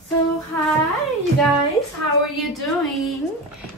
So hi you guys, how are you doing?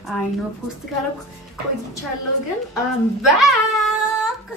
I know post ካረኩ ቆይቻለሁ ግን I'm back.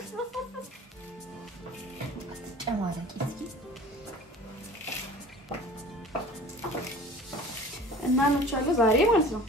እና መቻለሁ ዛሬ ማለት ነው።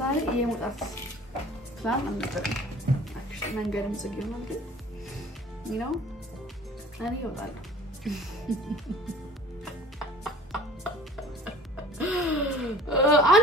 ዛሬ የመውጣት ፕላን አልነበረም። መንገድም ዝግ ይሆናል ግን know እኔ እወጣለሁ።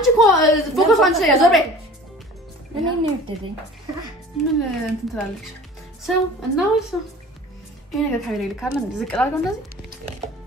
አንቺ እኮ ፎከስ አንቺ ላይ ዞር በይ። እኔ ነው የወደደኝ። ምን እንትን ትላለች ሰው እና ማለት ነው። ይሄ ነገር ካሜራ ይልካል? ዝቅ ላድርገው እንደዚህ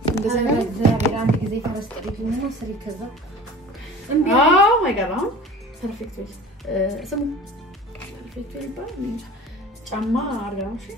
እንደዚህ ኧረ ነገር እግዚአብሔር አንድ ጊዜ ተመስቀልልኝና ስሪ ከዛ እምቢ አዎ ማይገባ ፐርፌክት ዌይ ስሙ perfect way ይባላል። እኔ እንጃ። ጫማ አድርጋ ነው እሺ።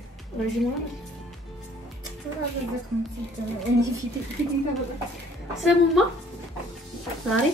ረዥም ሆነ ስሙማ ዛሬ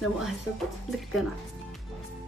ደግሞ አሰብኩት ልክ ገና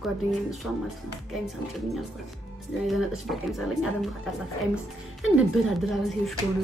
ጓደኛዬ እሷን ማለት ነው ቀሚስ አምጪልኝ አልኳት። የዘነጠችበት ቀሚስ አለኝ አለም ታውቃላችሁ፣ ቀሚስ እንበዳደራለን ሴቶች ከሆነ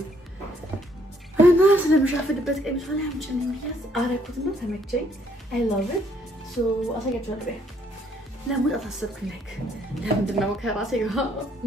እና ስለምሻፍድበት ቀሚስ ላይ አምጪልኝ ብያዝ አረኩትና ተመቸኝ። አይ ላቭ ኢት ሶ አሳያችኋለሁ። በይ ለመውጣት አሰብኩኝ። ላይክ ለምንድን ነው ከራሴ ጋር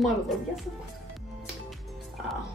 ማሮጠው ብዬ አሰብኩት። አዎ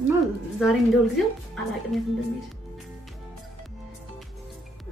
እና ዛሬም እንደው ጊዜው አላቅም የት እንደሚሄድ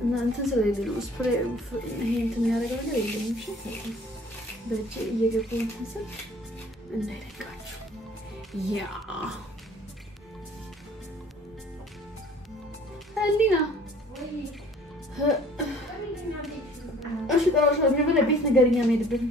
እና እንትን ስለሌለ ነው spray ይሄ እንትን የሚያደርገው ነገር የለም። እሺ በእጄ እየገቡ እንትን ስል እንዳይደቃችሁ ያ ህሊና እሺ ጠራሽ መጀመሪያ ቤት ነገርኛ የምሄድበት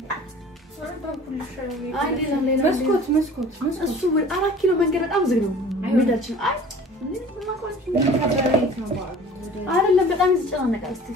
ሌላ ሌላ መስኮት መስኮት እሱ አራት ኪሎ መንገድ በጣም ዝግ ነው። ሜዳችን። አይ አይደለም በጣም ይጨናነቃል። እስቲ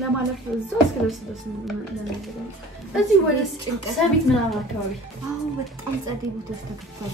ለማለፍ እዛው እስክደርስ ድረስ እዚህ ወደ ሰሚት ምናምን አካባቢ አዎ በጣም ጸዴ ቦታዎች ተከፍቷል።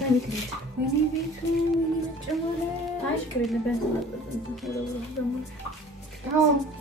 ሰሚት ቤት ወይኔ ቤቱ ነጭ ማለት አይ ችግር የለም።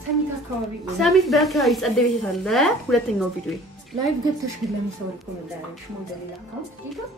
ሰሚት አካባቢ ሰሚት በአካባቢ ጸዴ ቤት አለ። ሁለተኛው ቪዲዮ live ገብተሽ ግን ለምን ሰው አያደርግሽም? ወደ ሌላ account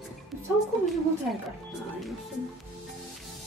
ሰው እኮ ብዙ ቦታ ያውቃል።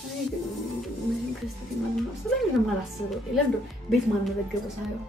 አይ እሱም እኔ ግን ምንም ክርስቶስ ማለት ነው። ስለዚህ ነው የማላስበው። ለምንድን ነው ቤት ማልመዘገበው ሳየው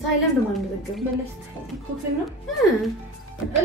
ሳይ ለምንድን ነው የማልመዘገበው? መለስ ቲክቶክ ላይ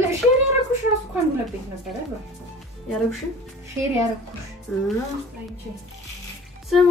እ ሼር ያደረኩሽ ራሱ እኮ አንድ ሁለት ቤት ነበረ። ያደረጉሽን ሼር ያደረኩሽ ስሙ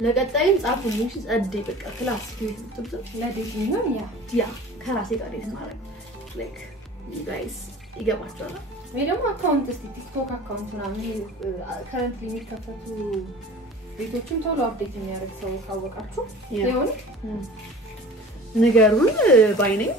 ለቀጣይም ጻፉልኝ። ጸዴ በቃ ክላስ ትብትብ ለዴት ነው ያ ያ ከራሴ ጋር ዴት ማድረግ ላይክ ጋይስ ይገባችኋል። ወይ ደግሞ አካውንት እስቲ ቲክቶክ አካውንት ምናምን current የሚከፈቱ ቤቶችን ቶሎ update የሚያደርግ ሰው ካወቃችሁ ይሁን ንገሩን ባይ ነኝ።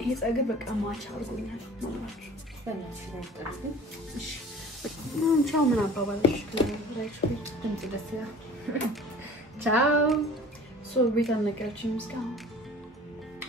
ይሄ ጸጉር በቃ match አድርጎኛል ቻው ምን ይላል። ቻው so ቤት አልነገረችኝም እስካሁን።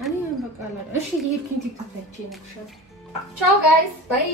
እኔ በቃ አላ እሺ የሄድኩኝ ቲክቶክ ላይ አይቼ ነግርሻለሁ። ቻው ጋይስ ባይ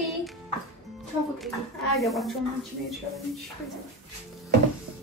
ቻው ፍቅር አያገባቸውም። አንቺ ነው የሻለች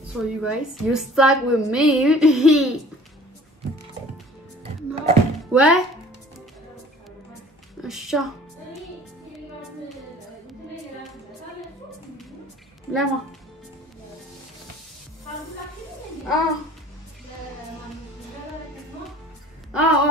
ሶ ዩ ጋይስ ዩ ስታክ ዊዝ ሚ ወይ እሺ ቻው። ለማ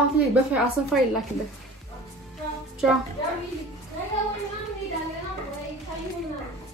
Partly buffet a safari like this. Ciao.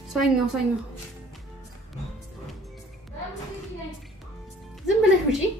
صينو صينو زين بلا حوشي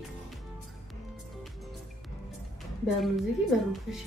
بارم زيكي بارم حوشي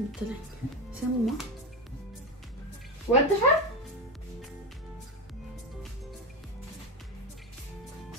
مثلا سمو واضحة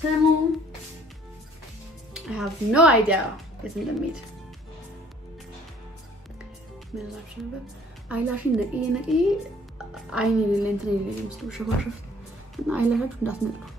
سمو I have no idea isn't the meat እላችሁ ነበር? አይላሽን ነቅዬ ነቅዬ አይን የሌለ እንትን የሌለ ምስሉ ሸፋሸፍ እና አይላሻችሁ እንዳትነቅሉ።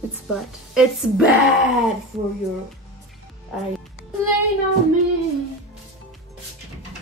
It's bad. It's bad for your eye. Lena me.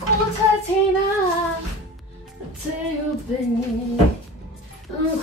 ኮተቴና ትዩብኝ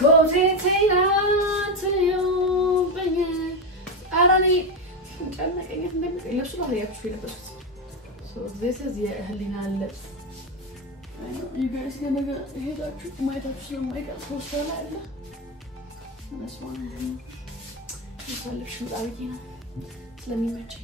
ኮቴቴና ትዩብኝ ኧረ እኔ ጨነቀኝ። የት እንደሚቀኝ ልብሱ ላሳያችሁ የለበሱት ሶ የህሊና ልብስ you guys gonna get hear that trick might have some mic at first time. And this one just a little shoot out again. Let me match.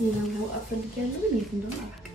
لو أفضل قال من يفندون أبعك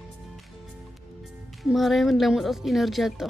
مريم لو متأصد إنرجي أتو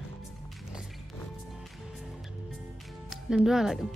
لم دو علاقم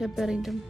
دبرين دم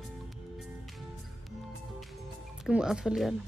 መውጣት ፈልጋለሁ።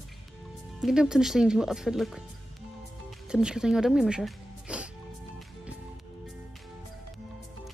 ግን ደግሞ ትንሽ ተኝቼ መውጣት ፈለግኩኝ። ትንሽ ከተኛው ደግሞ ይመሻል።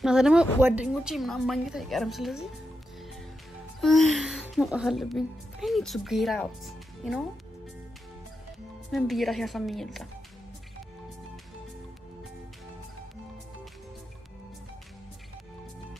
ማታ ደግሞ ጓደኞቼ ምናምን ማግኘት አይቀርም። ስለዚህ መውጣት አለብኝ። አይ ኒድ ቱ ጌት ምን ብዬ ራሴን አሳምኜ ልውጣ?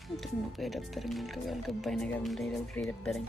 ምንድን ነው የደበረኝ? ያልገባኝ ነገር እንዳይደብር የደበረኝ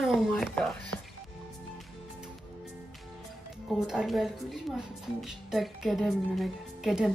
ኦ ማይ ጋድ እወጣለሁ ያልኩት ልጅ ማለት ነው። ትንሽ ደገደም ነገር ገደም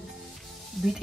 ቢጤ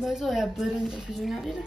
በዛው ያበደ እንቅልፍ ይዞኛል። ሄደ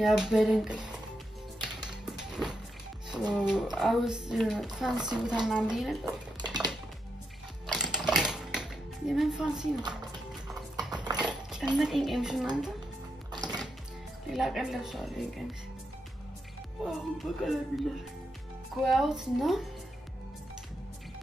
ያበደ እንቅልፍ አውስ ፋንሲ ቦታ ምናምን ብዬ ነበር። የምን ፋንሲ ነው? ጨነቀኝ ቀሚሱ እናንተ ሌላ ቀን ለብሰዋለሁ። ቀሚስ አሁን በቀለም ይላል ጎያውት እና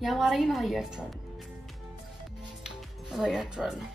የአማርኛ አሳያችኋለሁ አሳያችኋለሁ።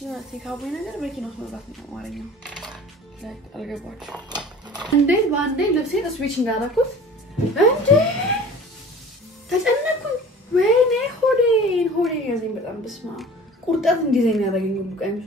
የሆነ ቴካቦይ ነገር መኪና ውስጥ መብራት ነው አማርኛ አልገባችሁ። እንዴት በአንዴ ልብሴን ስዊች እንዳደረኩት እንዴ ተጨነኩኝ። ወይኔ ሆዴን ሆዴን ያዘኝ በጣም በስማ ቁርጠት እንዲዘኝ የሚያደርገኝ ሁሉ ቀሚሱ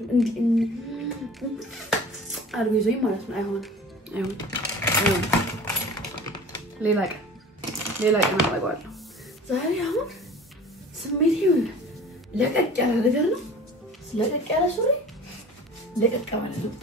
አድርጎ ይዞኝ ማለት ነው። አይሆንም አይሆንም። ሌላ ቀን ሌላ ቀን አደርገዋለሁ። ዛሬ አሁን ስሜት ይሁን ለቀቅ ያለ ነገር ነው። ለቀቅ ያለ ሱሪ፣ ለቀቅ ባለ ቶፕ፣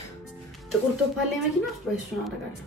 ጥቁር ቶፕ አለ መኪና ውስጥ ወይ እሱን አደርጋለሁ።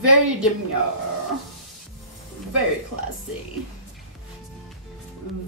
very demure, very classy,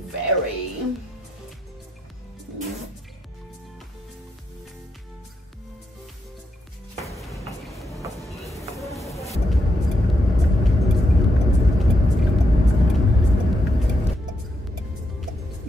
very.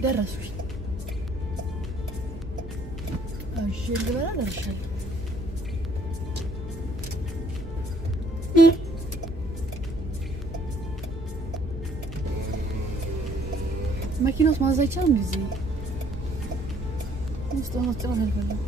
ደረሱ። እሺ ልበላ ደርሻለሁ። መኪና ውስጥ ማዘዝ አይቻልም። ጊዜ ውስጥ ማስጨረስ አልፈለኩም።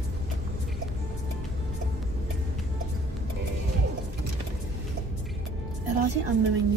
ራሴን አመመኝ።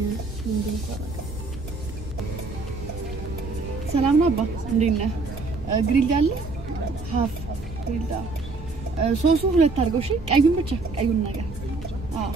ምንድን ሰላም ነው አባ፣ እንዴት ነህ? ግሪል ያለ ሀፍ ግሪል ሶሱ ሁለት አድርገው። እሺ ቀዩን ብቻ ቀዩን ነገር አዎ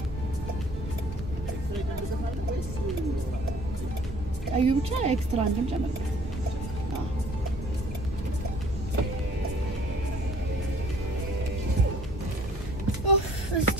ቀዩ ብቻ ኤክስትራ አንድም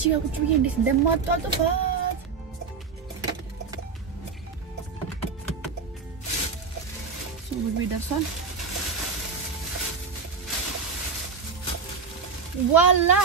چې هغه چې وینې د مات ټول ته فات سو وګورې دا څه والا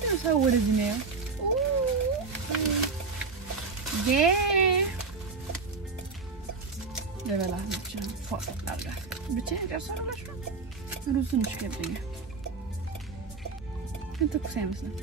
That's how it is now. Yeah. Yeah, relax. ነው ልበላ ብቻ ላርጋት ብቻ ጨርሳላችሁ። ሩዝ ትንሽ ከብደኛል፣ ግን ትኩስ አይመስልም።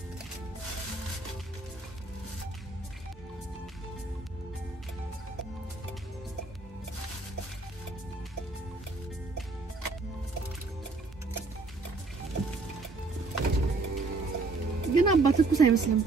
ግን አባ ትኩስ አይመስልም፣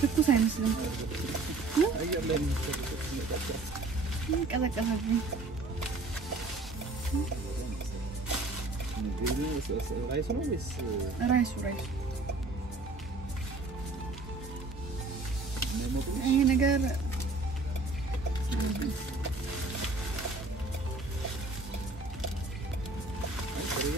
ትኩስ አይመስልም። ቀዘቀዘብኝ። Rais ou Luiz? Rais, Rais. هنا قال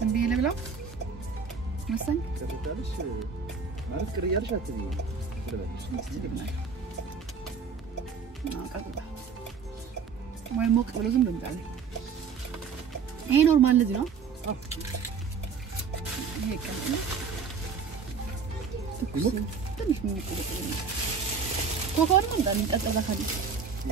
تنبيه لي بلا مثلا كتبتهاش ما عرفت كريار شات لي ما قد المهم وقت لازم نبدأ عليه ይሄ ኖርማል እንደዚህ ነው። ቀላል ነው።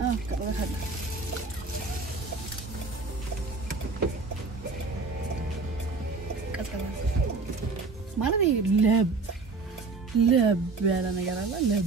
አዎ ማለት ይሄ ለብ ለብ ያለ ነገር አለ ለብ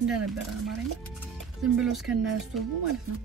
እንደነበረ አማርኛ። ዝም ብሎ እስከነ ስቶቡ ማለት ነው።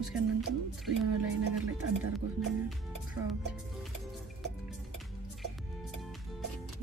እስከነ የሆነ ላይ ነገር ላይ ጣድ አድርጎት ነው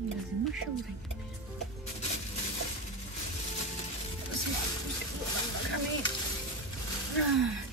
እንደዚህማ አሻውረኝ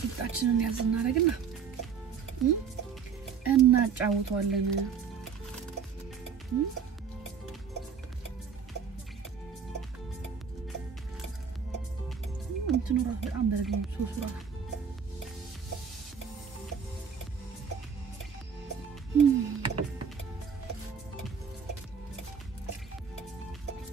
ቂጣችንን ያዝ እናደርግና እናጫውተዋለን። انتن راه الامر اللي نشوف راه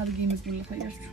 هذا قيمة والله خيرته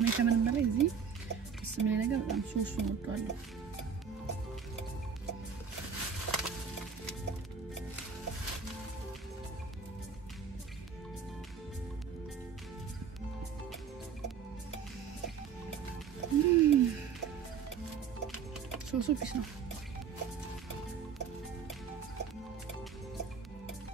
ما كمان ماليزي بس من هنا قبل شو شو مطلع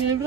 አለ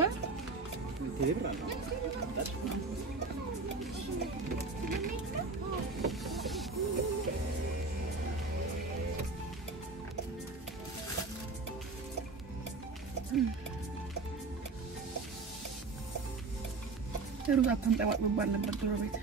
ሩዝ አታንጠባጥ መባል ነበር ድሮ ቤት።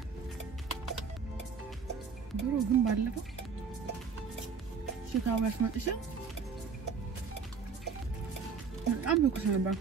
ድሮ ግን ባለፈው ሽካው ያስመጥሽ በጣም ትኩስ ነበር።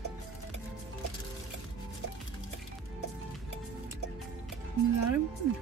Bismillahirrahmanirrahim.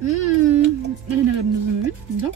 Mmm, erinnere müssen wir mit, so.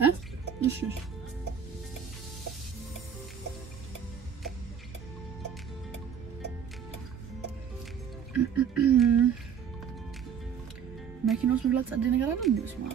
Hä? Nicht. መኪና ውስጥ መብላት ጸዴ ነገር አለ እንዴ? ስማ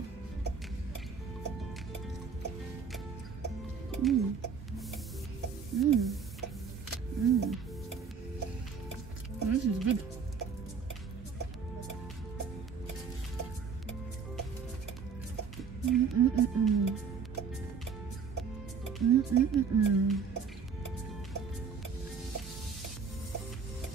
This is good. Mm-mm-mm-mm. Mm-mm-mm-mm.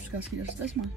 sus casi ya estás más.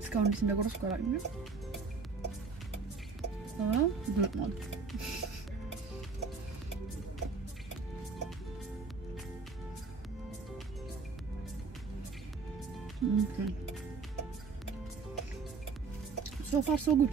Es que aún sin de grosso cara, ¿no? Ah, So far so good.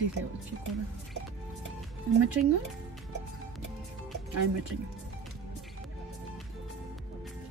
detail çekona. Matching on? Ay matching.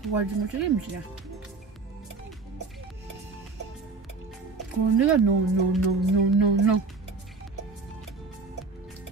Vardı mı çekeyim mi ya? Kondiga no no no no no no.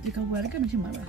Dika verga mı çimara?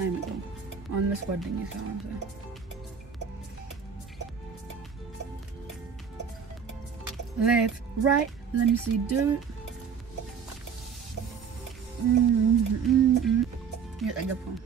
Ay mı bu? On the squad thing is on. Left, right. Let me see. Do it. يتعجبهم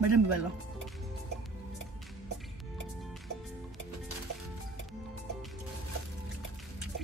بعدين ببلع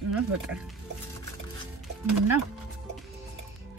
الناس بتقل منا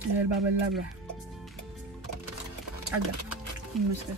غير باب اللاب راح عجب المشكلة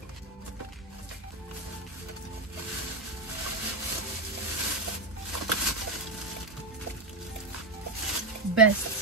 بس.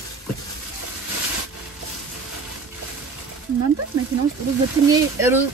እናንተ መኪና ውስጥ ሩዝ በትኜ ሩዝ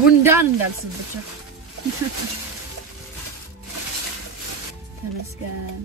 ጉንዳን እንዳልስብ ብቻ ተመስገን።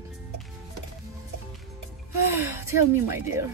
ቴል ሚ ማይ ዲር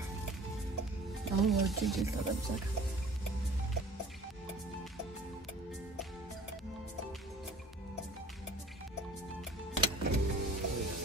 አሁን ወርጄ ጀል ተጠብሰክ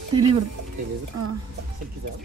ቴሌብር ቴሌብር አ ስልክ ይዘዋል።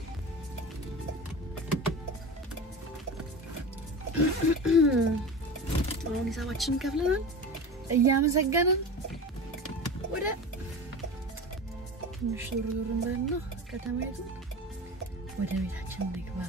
አሁን ሂሳባችንን ከፍለናል። እያመሰገንን ወደ ትንሽ ዞር ዞር እንበልና ከተማይቱ ወደ ቤታችን እንግባ።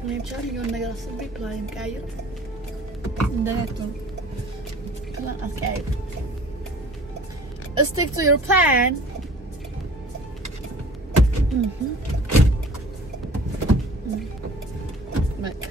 እኔ ብቻ የሆነ ነገር አስቤ ፕላን ቀያየር እንደኔ አትሆን ፕላን አትቀያየር። Stick to your plan. Mhm. Mm. በቃ እንደሱ ነገር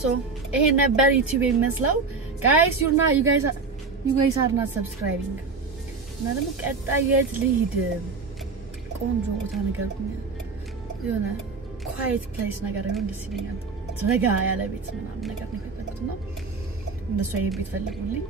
So ይሄ ነበር ዩቲዩብ የሚመስለው guys you're not you guys are not subscribing እና ደግሞ ቀጣይ የት ልሂድ ቆንጆ ቦታ ነገር የሆነ quiet place ነገር ቢሆን ደስ ይለኛል። ረጋ ያለ ቤት ምናምን ነገር ነው የፈለኩት እና እንደሱ አይነት ቤት ፈልጉልኝ።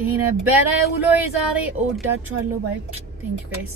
ይሄ ነበረ ውሎ የዛሬ። እወዳችኋለሁ። bye thank you guys